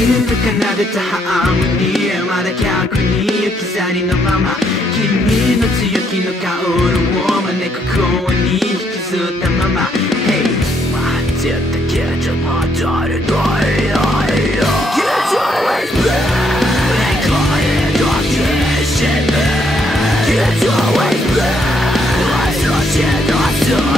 水奏でたハーモニーまだ逆に行き去りのまま君の強気の香りを招く声に引きずったまま Hey 待ってたけど戻れない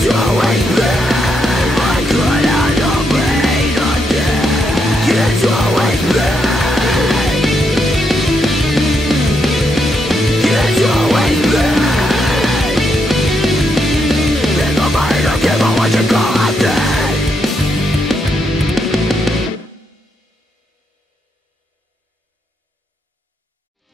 It's always